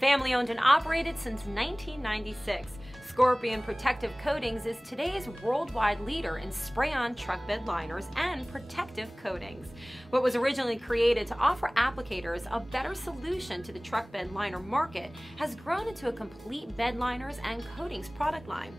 Family owned and operated since 1996, Scorpion Protective Coatings is today's worldwide leader in spray-on truck bed liners and protective coatings. What was originally created to offer applicators a better solution to the truck bed liner market has grown into a complete bed liners and coatings product line.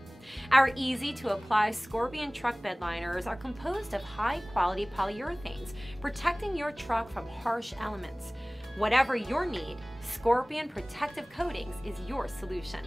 Our easy to apply Scorpion truck bed liners are composed of high quality polyurethanes, protecting your truck from harsh elements. Whatever your need, Scorpion Protective Coatings is your solution.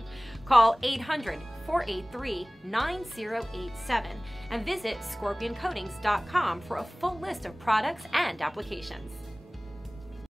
Call 800 483 9087 and visit scorpioncoatings.com for a full list of products and applications.